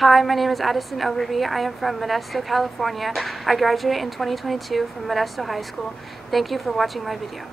Hi, my name is Adison Overbey. I am from Modesto, California. I graduated in 2022 from Modesto High School. Thank you for watching my video.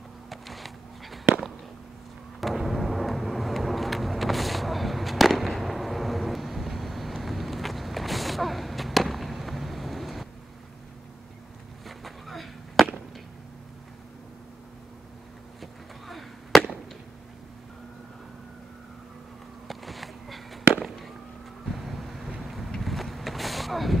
Oh.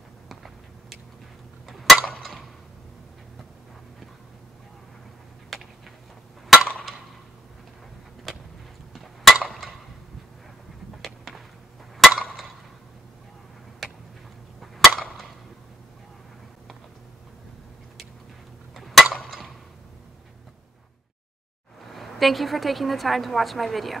Thank you for taking the time to watch my video.